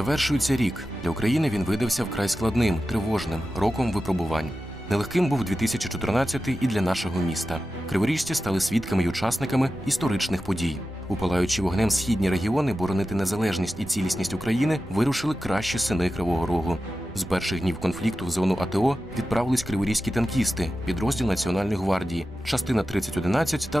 Завершується рік. Для України він видався вкрай складним, тривожним, роком випробувань. Нелегким був 2014 і для нашого міста. Криворіжці стали свідками й учасниками історичних подій. Упалаючи вогнем східні регіони, боронити незалежність і цілісність України вирушили кращі сини Кривого Рогу. З перших днів конфлікту в зону АТО відправились криворізькі танкісти, підрозділ Національної гвардії, частина 3011 та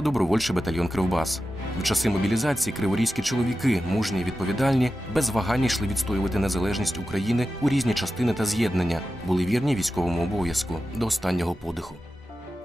добровольчий батальйон Кривбас. В часи мобілізації криворізькі чоловіки, мужні і відповідальні, без вагання йшли відстоювати незалежність України у різні частини та з'єднання, були вірні військовому обов'язку до останнього подиху.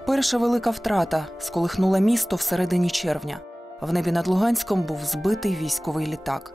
Перша велика втрата сколихнула місто всередині червня. В небі над Луганськом був збитий військовий літак.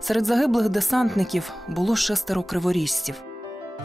Серед загиблих десантників було шестеро криворіжців.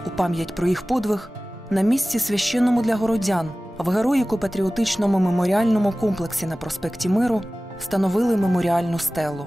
У пам'ять про їх подвиг на місці священному для городян в героїко-патріотичному меморіальному комплексі на проспекті Миру встановили меморіальну стелу.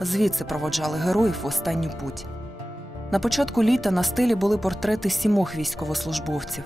Звідси проводжали героїв в останню путь. На початку літа на стелі були портрети сімох військовослужбовців.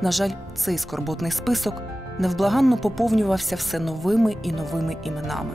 На жаль, цей скорботний список невблаганно поповнювався все новими і новими іменами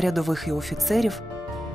рядових і офіцерів,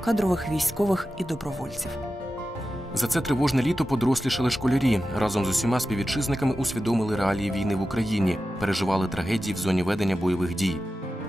кадрових військових і добровольців. За це тривожне літо подрослішали школярі. Разом з усіма співвітчизниками усвідомили реалії війни в Україні, переживали трагедії в зоні ведення бойових дій.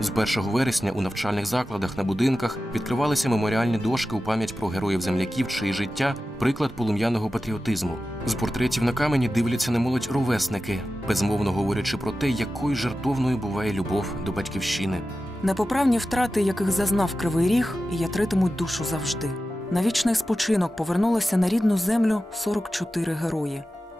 З 1 вересня у навчальних закладах на будинках відкривалися меморіальні дошки у пам'ять про героїв земляків, чиї життя приклад полум'яного патріотизму. З портретів на камені дивляться на молодь ровесники, безмовно говорячи про те, якою жертовною буває любов до батьківщини. Непоправні втрати, яких зазнав Кривий Ріг, ятритимуть душу завжди. На вічний спочинок повернулися на рідну землю 44 герої: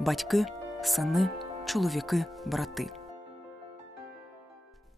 батьки, сини, чоловіки, брати.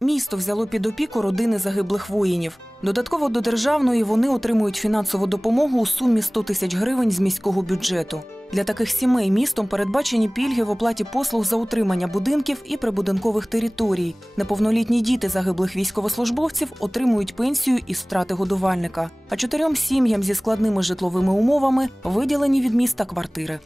Місто взяло під опіку родини загиблих воїнів. Додатково до державної вони отримують фінансову допомогу у сумі 100 тисяч гривень з міського бюджету. Для таких сімей містом передбачені пільги в оплаті послуг за утримання будинків і прибудинкових територій. Неповнолітні діти загиблих військовослужбовців отримують пенсію із втрати годувальника. А чотирьом сім'ям зі складними житловими умовами виділені від міста квартири.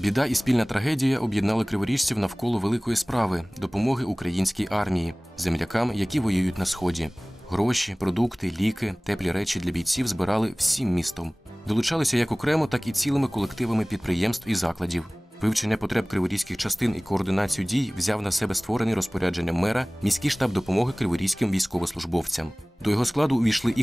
Біда і спільна трагедія об'єднали криворіжців навколо великої справи допомоги українській армії, землякам, які воюють на сході. Гроші, продукти, ліки, теплі речі для бійців збирали всім містом. Долучалися як окремо, так і цілими колективами підприємств і закладів. Вивчення потреб криворізьких частин і координацію дій взяв на себе створений розпорядженням мера міський штаб допомоги криворізьким військовослужбовцям. До його складу увійшли і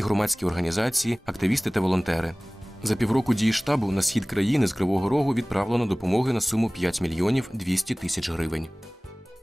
громадські організації, активісти та волонтери. За півроку дії штабу на схід країни з Кривого Рогу відправлено допомоги на суму 5 мільйонів 200 тисяч гривень.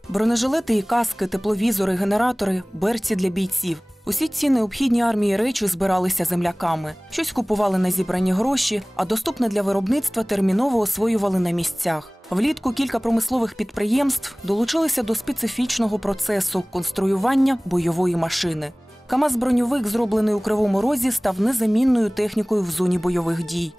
Бронежилети і каски, тепловізори, генератори, берці для бійців. Усі ці необхідні армії речі збиралися земляками. Щось купували на зібрані гроші, а доступне для виробництва терміново освоювали на місцях. Влітку кілька промислових підприємств долучилися до специфічного процесу конструювання бойової машини. КАМАЗ-броньовик, зроблений у Кривому Розі, став незамінною технікою в зоні бойових дій.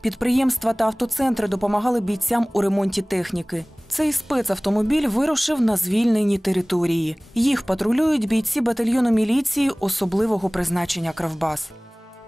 Підприємства та автоцентри допомагали бійцям у ремонті техніки. Цей спецавтомобіль вирушив на звільнені території. Їх патрулюють бійці батальйону міліції особливого призначення Кравбас.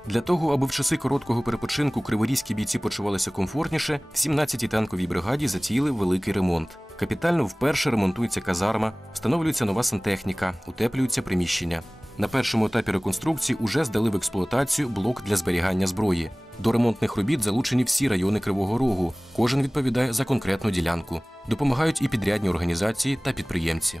Для того, аби в часи короткого перепочинку криворізькі бійці почувалися комфортніше, в 17-й танковій бригаді затіяли великий ремонт. Капітально вперше ремонтується казарма, встановлюється нова сантехніка, утеплюються приміщення. На першому етапі реконструкції уже здали в експлуатацію блок для зберігання зброї. До ремонтних робіт залучені всі райони Кривого Рогу. Кожен відповідає за конкретну ділянку. Допомагають і підрядні організації та підприємці.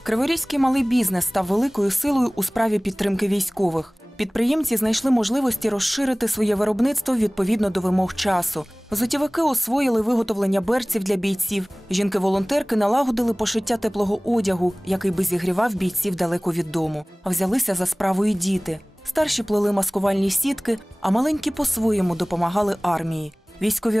Криворізький малий бізнес став великою силою у справі підтримки військових. Підприємці знайшли можливості розширити своє виробництво відповідно до вимог часу. Зотівики освоїли виготовлення берців для бійців. Жінки-волонтерки налагодили пошиття теплого одягу, який би зігрівав бійців далеко від дому. А взялися за справу і діти. Старші плели маскувальні сітки, а маленькі по-своєму допомагали армії. Військові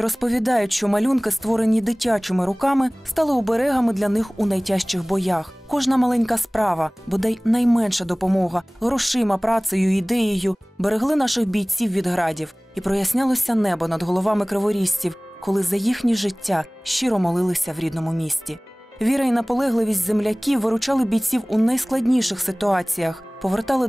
розповідають, що малюнки, створені дитячими руками, стали оберегами для них у найтяжчих боях. Кожна маленька справа, бодай найменша допомога, грошима, працею, ідеєю берегли наших бійців від градів, і прояснялося небо над головами криворізців, коли за їхнє життя щиро молилися в рідному місті. Віра і наполегливість земляків виручали бійців у найскладніших ситуаціях, повертали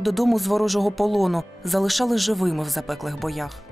додому з ворожого полону, залишали живими в запеклих боях.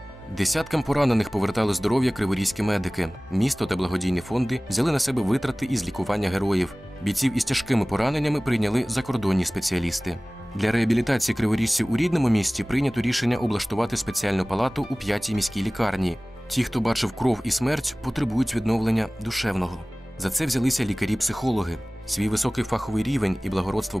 Десяткам поранених повертали здоров'я криворізькі медики. Місто та благодійні фонди взяли на себе витрати із лікування героїв. Бійців із тяжкими пораненнями прийняли закордонні спеціалісти. Для реабілітації криворіжців у рідному місті прийнято рішення облаштувати спеціальну палату у п'ятій міській лікарні. Ті, хто бачив кров і смерть, потребують відновлення душевного. За це взялися лікарі-психологи. Свій високий фаховий рівень і благородство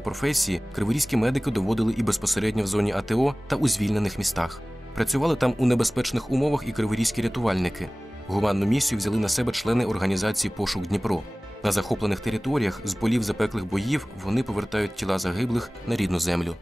професії криворізькі медики доводили і безпосередньо в зоні АТО та у звільнених містах. Працювали там у небезпечних умовах і криворізькі рятувальники. Гуманну місію взяли на себе члени організації Пошук Дніпро. На захоплених територіях з полів запеклих боїв вони повертають тіла загиблих на рідну землю.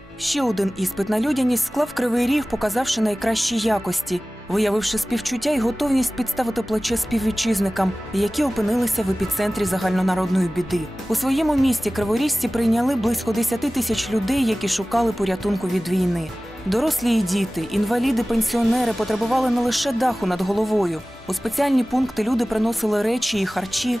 Ще один іспит на людяність склав кривий ріг, показавши найкращі якості, виявивши співчуття і готовність підставити плече співвітчизникам, які опинилися в епіцентрі загальнонародної біди. У своєму місті криворіжці прийняли близько 10 тисяч людей, які шукали порятунку від війни. Дорослі і діти, інваліди, пенсіонери потребували не лише даху над головою. У спеціальні пункти люди приносили речі і харчі,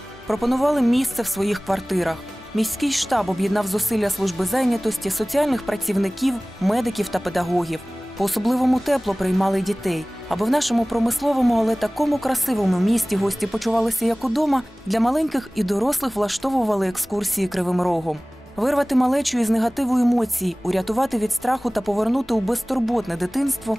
пропонували місце в своїх квартирах. Міський штаб об'єднав зусилля служби зайнятості, соціальних працівників, медиків та педагогів. По особливому тепло приймали дітей. Аби в нашому промисловому, але такому красивому місті гості почувалися як удома, для маленьких і дорослих влаштовували екскурсії кривим рогом. Вирвати малечу із негативу емоцій, урятувати від страху та повернути у безтурботне дитинство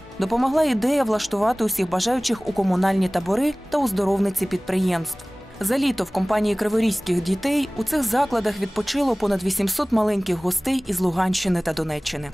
допомогла ідея влаштувати усіх бажаючих у комунальні табори та оздоровниці підприємств. За літо в компанії криворізьких дітей у цих закладах відпочило понад 800 маленьких гостей із Луганщини та Донеччини.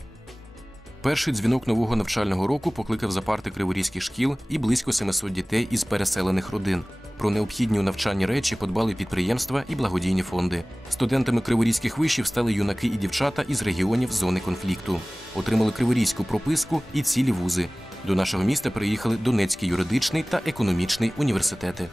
Перший дзвінок нового навчального року покликав за парти криворізьких шкіл і близько 700 дітей із переселених родин. Про необхідні у навчанні речі подбали підприємства і благодійні фонди. Студентами криворізьких вишів стали юнаки і дівчата із регіонів зони конфлікту. Отримали криворізьку прописку і цілі вузи. До нашого міста приїхали Донецький юридичний та економічний університети.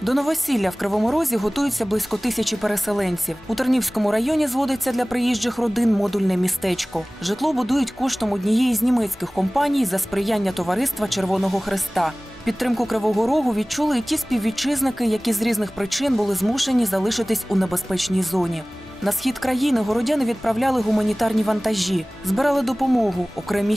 До новосілля в Кривому Розі готуються близько тисячі переселенців. У Тернівському районі зводиться для приїжджих родин модульне містечко. Житло будують коштом однієї з німецьких компаній за сприяння товариства Червоного Хреста. Підтримку Кривого Рогу відчули і ті співвітчизники, які з різних причин були змушені залишитись у небезпечній зоні. На схід країни городяни відправляли гуманітарні вантажі, збирали допомогу, окремі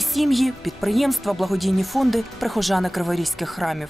сім'ї, підприємства, благодійні фонди, прихожани криворізьких храмів.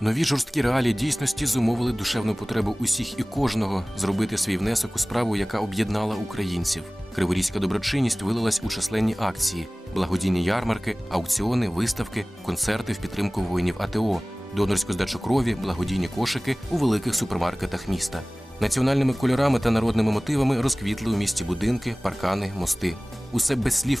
Нові жорсткі реалії дійсності зумовили душевну потребу усіх і кожного зробити свій внесок у справу, яка об'єднала українців. Криворізька доброчинність вилилась у численні акції, благодійні ярмарки, аукціони, виставки, концерти в підтримку воїнів АТО, донорську здачу крові, благодійні кошики у великих супермаркетах міста. Національними кольорами та народними мотивами розквітли у місті будинки, паркани, мости. Усе без слів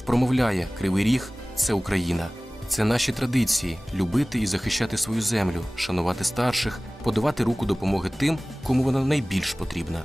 промовляє Кривий Ріг це Україна. Це наші традиції любити і захищати свою землю, шанувати старших, подавати руку допомоги тим, кому вона найбільш потрібна.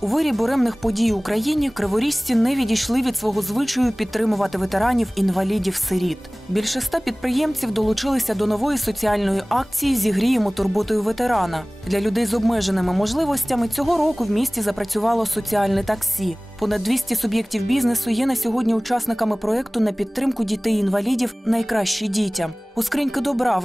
У вирі буремних подій в Україні криворізці не відійшли від свого звичаю підтримувати ветеранів, інвалідів, сиріт. Більше ста підприємців долучилися до нової соціальної акції Зігріємо турботою ветерана. Для людей з обмеженими можливостями цього року в місті запрацювало соціальне таксі. Понад 200 суб'єктів бізнесу є на сьогодні учасниками проєкту на підтримку дітей-інвалідів найкращі дітям. У скриньки добра в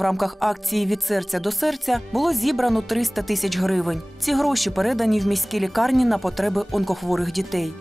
рамках акції від серця до серця було зібрано 300 тисяч гривень. Ці гроші передані в міські лікарні на потреби онкохворих дітей.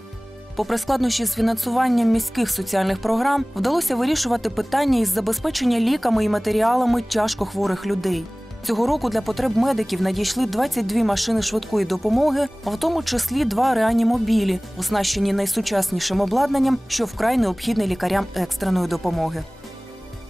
Попри складнощі з фінансуванням міських соціальних програм, вдалося вирішувати питання із забезпечення ліками і матеріалами тяжко хворих людей. Цього року для потреб медиків надійшли 22 машини швидкої допомоги, в тому числі два реанімобілі, оснащені найсучаснішим обладнанням, що вкрай необхідне лікарям екстреної допомоги.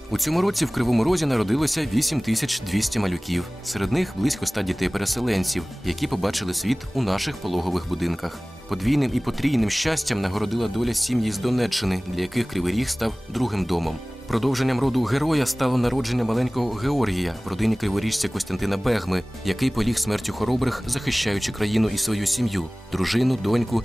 У цьому році в Кривому Розі народилося 8200 малюків. Серед них близько 100 дітей-переселенців, які побачили світ у наших пологових будинках. Подвійним і потрійним щастям нагородила доля сім'ї з Донеччини, для яких Кривий Ріг став другим домом. Продовженням роду героя стало народження маленького Георгія в родині криворіжця Костянтина Бегми, який поліг смертю хоробрих, захищаючи країну і свою сім'ю, дружину, доньку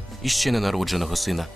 і ще ненародженого сина.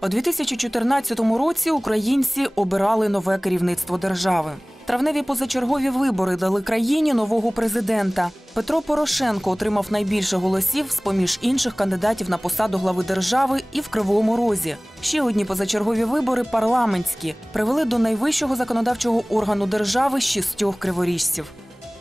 У 2014 році українці обирали нове керівництво держави. Травневі позачергові вибори дали країні нового президента. Петро Порошенко отримав найбільше голосів з поміж інших кандидатів на посаду глави держави і в Кривому Розі. Ще одні позачергові вибори парламентські привели до найвищого законодавчого органу держави шістьох криворіжців.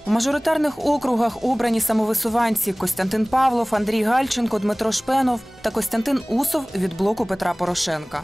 В мажоритарних округах обрані самовисуванці Костянтин Павлов, Андрій Гальченко, Дмитро Шпенов та Костянтин Усов від блоку Петра Порошенка.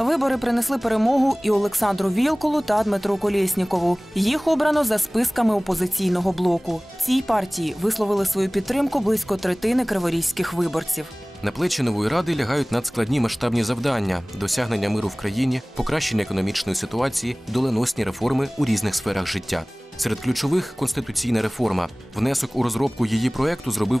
Вибори принесли перемогу і Олександру Вілкулу та Дмитру Колєснікову. Їх обрано за списками опозиційного блоку. Цій партії висловили свою підтримку близько третини криворізьких виборців. На плечі нової ради лягають надскладні масштабні завдання: досягнення миру в країні, покращення економічної ситуації, доленосні реформи у різних сферах життя. Серед ключових конституційна реформа. Внесок у розробку її проекту зробив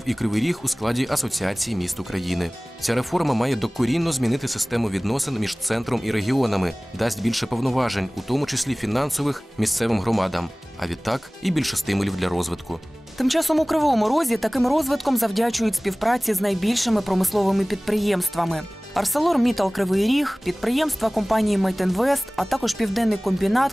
і Кривий Ріг у складі Асоціації міст України. Ця реформа має докорінно змінити систему відносин між центром і регіонами, дасть більше повноважень, у тому числі фінансових, місцевим громадам, а відтак і більше стимулів для розвитку. Тим часом у Кривому Розі таким розвитком завдячують співпраці з найбільшими промисловими підприємствами. Арселор Мітал Кривий Ріг, підприємства компанії Мейтінвест, а також Південний комбінат,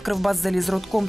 Кривбас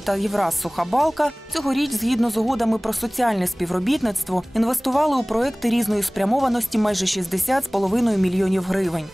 та Євраз Суха Балка цьогоріч, згідно з угодами про соціальне співробітництво, інвестували у проекти різної спрямованості майже 60,5 мільйонів гривень.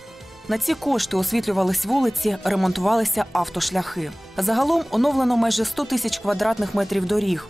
На ці кошти освітлювались вулиці, ремонтувалися автошляхи. Загалом оновлено майже 100 тисяч квадратних метрів доріг.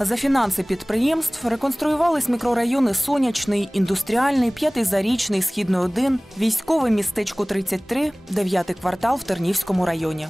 За фінанси підприємств реконструювались мікрорайони Сонячний, індустріальний, п'ятий зарічний, східний 1, військове містечко 33, дев'ятий квартал в Тернівському районі.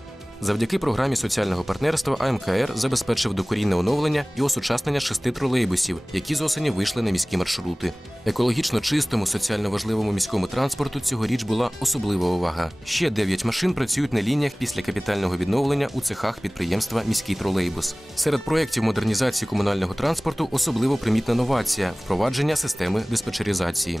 Завдяки програмі соціального партнерства АМКР забезпечив докорінне оновлення і осучаснення шести тролейбусів, які з осені вийшли на міські маршрути. Екологічно чистому, соціально важливому міському транспорту цьогоріч була особлива увага. Ще дев'ять машин працюють на лініях після капітального відновлення у цехах підприємства Міський тролейбус. Серед проєктів модернізації комунального транспорту особливо примітна новація впровадження системи диспетчеризації.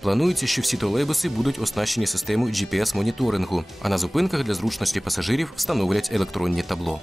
Планується, що всі тролейбуси будуть оснащені системою GPS-моніторингу, а на зупинках для зручності пасажирів встановлять електронні табло.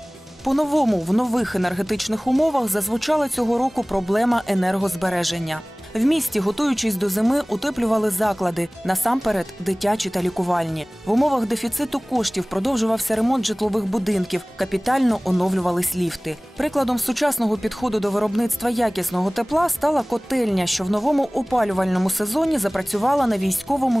По-новому в нових енергетичних умовах зазвучала цього року проблема енергозбереження. В місті, готуючись до зими, утеплювали заклади, насамперед дитячі та лікувальні. В умовах дефіциту коштів продовжувався ремонт житлових будинків, капітально оновлювались ліфти. Прикладом сучасного підходу до виробництва якісного тепла стала котельня, що в новому опалювальному сезоні запрацювала на військовому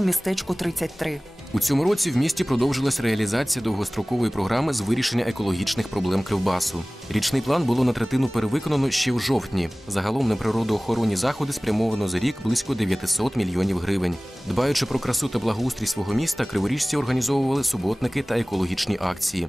містечку 33. У цьому році в місті продовжилась реалізація довгострокової програми з вирішення екологічних проблем Кривбасу. Річний план було на третину перевиконано ще в жовтні. Загалом на природоохоронні заходи спрямовано за рік близько 900 мільйонів гривень. Дбаючи про красу та благоустрій свого міста, криворіжці організовували суботники та екологічні акції.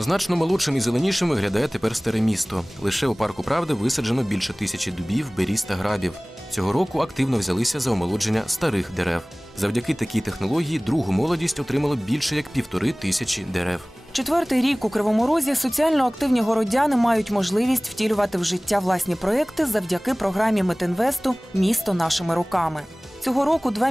Значно молодшим і зеленішим виглядає тепер старе місто. Лише у парку правди висаджено більше тисячі дубів, беріз та грабів. Цього року активно взялися за омолодження старих дерев. Завдяки такій технології другу молодість отримало більше як півтори тисячі дерев. Четвертий рік у Кривому Розі соціально активні городяни мають можливість втілювати в життя власні проекти завдяки програмі Метинвесту Місто нашими руками. Цього року 2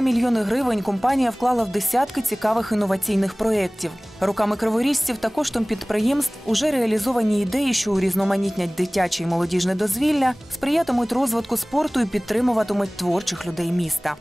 мільйони гривень компанія вклала в десятки цікавих інноваційних проєктів. Руками криворіжців та коштом підприємств уже реалізовані ідеї, що урізноманітнять дитяче і молодіжне дозвілля, сприятимуть розвитку спорту і підтримуватимуть творчих людей міста.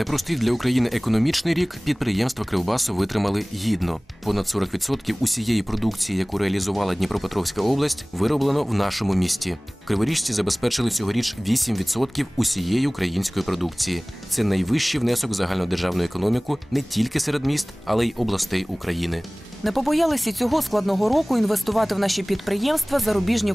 Непростий для України економічний рік підприємства Кривбасу витримали гідно. Понад 40% усієї продукції, яку реалізувала Дніпропетровська область, вироблено в нашому місті. Криворіжці забезпечили цьогоріч 8% усієї української продукції. Це найвищий внесок в загальнодержавну економіку не тільки серед міст, але й областей України. Не побоялися цього складного року інвестувати в наші підприємства зарубіжні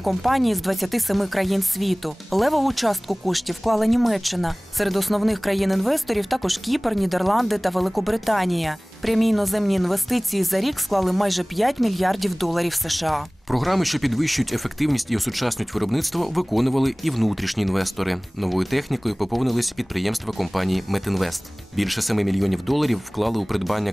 компанії з 27 країн світу. Левову частку коштів вклала Німеччина. Серед основних країн-інвесторів також Кіпр, Нідерланди та Великобританія. Прямі іноземні інвестиції за рік склали майже 5 мільярдів доларів США. Програми, що підвищують ефективність і осучаснюють виробництво, виконували і внутрішні інвестори. Новою технікою поповнились підприємства компанії Метінвест. Більше 7 мільйонів доларів вклали у придбання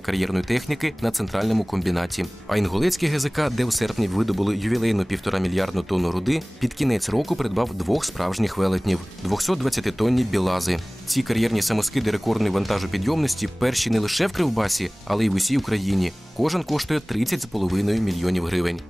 кар'єрної техніки на центральному комбінаті. А інгулецький ГЗК, де в серпні видобули ювілейну півтора мільярдну тонну руди, під кінець року придбав двох справжніх велетнів 220-тонні білази. Ці кар'єрні самоскиди рекордної вантажопідйомності перші не лише в Кривбасі, але й в усій Україні. Кожен коштує 30,5 мільйонів гривень.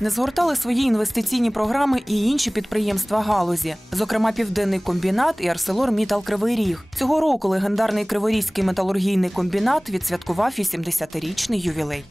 Не згортали свої інвестиційні програми і інші підприємства галузі, зокрема Південний комбінат і Арселор Мітал Кривий Ріг. Цього року легендарний Криворізький металургійний комбінат відсвяткував 80-річний ювілей.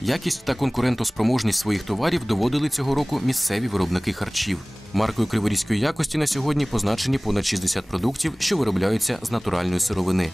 Якість та конкурентоспроможність своїх товарів доводили цього року місцеві виробники харчів. Маркою криворізької якості на сьогодні позначені понад 60 продуктів, що виробляються з натуральної сировини.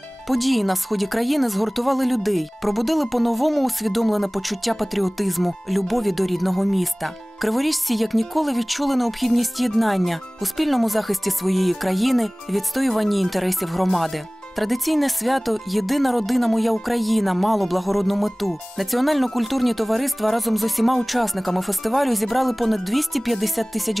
Події на сході країни згуртували людей, пробудили по-новому усвідомлене почуття патріотизму, любові до рідного міста. Криворіжці як ніколи відчули необхідність єднання у спільному захисті своєї країни, відстоюванні інтересів громади. Традиційне свято Єдина родина моя Україна мало благородну мету. Національно-культурні товариства разом з усіма учасниками фестивалю зібрали понад 250 тисяч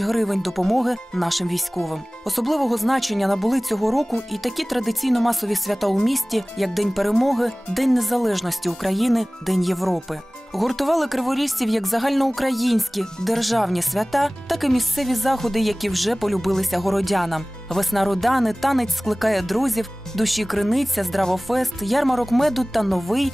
гривень допомоги нашим військовим. Особливого значення набули цього року і такі традиційно масові свята у місті, як День перемоги, День Незалежності України, День Європи. Гуртували криворіжців як загальноукраїнські державні свята, так і місцеві заходи, які вже полюбилися городянам. Весна Рудани, танець скликає друзів, душі криниця, здравофест, ярмарок меду та новий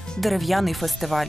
дерев'яний фестиваль.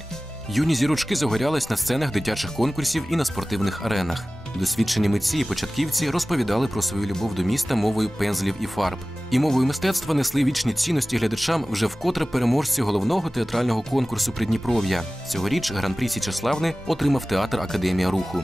Юні зірочки загорялись на сценах дитячих конкурсів і на спортивних аренах. Досвідчені митці і початківці розповідали про свою любов до міста мовою пензлів і фарб. І мовою мистецтва несли вічні цінності глядачам вже вкотре переможці головного театрального конкурсу Придніпров'я. Цьогоріч гран-прі Січеславни отримав театр Академія руху.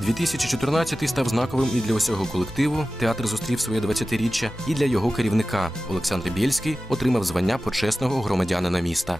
2014 став знаковим і для усього колективу. Театр зустрів своє 20-річчя, і для його керівника Олександр Бєльський отримав звання почесного громадянина міста.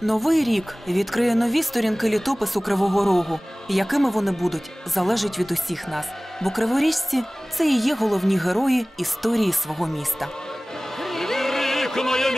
Новий рік відкриє нові сторінки літопису Кривого Рогу. Якими вони будуть, залежить від усіх нас. Бо криворіжці це і є головні герої історії свого міста. Рік моє